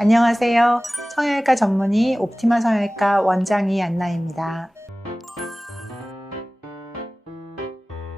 안녕하세요. 성형외과 전문의 옵티마 성형외과 원장이 안나입니다.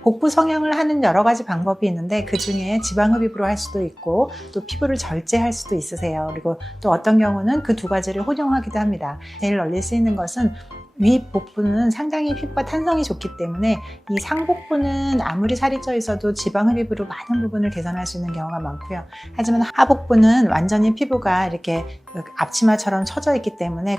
복부 성형을 하는 여러 가지 방법이 있는데 그 중에 지방 흡입으로 할 수도 있고 또 피부를 절제할 수도 있으세요. 그리고 또 어떤 경우는 그 두 가지를 혼용하기도 합니다. 제일 널리 쓰이는 것은 위 복부는 상당히 피부가 탄성이 좋기 때문에 이 상복부는 아무리 살이 쪄 있어도 지방 흡입으로 많은 부분을 개선할 수 있는 경우가 많고요. 하지만 하복부는 완전히 피부가 이렇게 그 앞치마처럼 처져 있기 때문에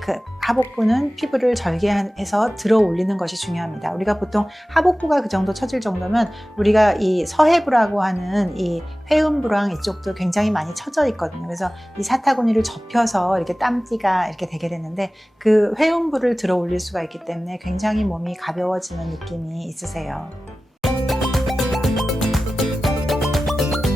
그 하복부는 피부를 절개해서 들어 올리는 것이 중요합니다. 우리가 보통 하복부가 그 정도 처질 정도면 우리가 이 서해부라고 하는 이 회음부랑 이쪽도 굉장히 많이 처져 있거든요. 그래서 이 사타구니를 접혀서 이렇게 땀띠가 이렇게 되게 되는데 그 회음부를 들어 올릴 수가 있기 때문에 굉장히 몸이 가벼워지는 느낌이 있으세요.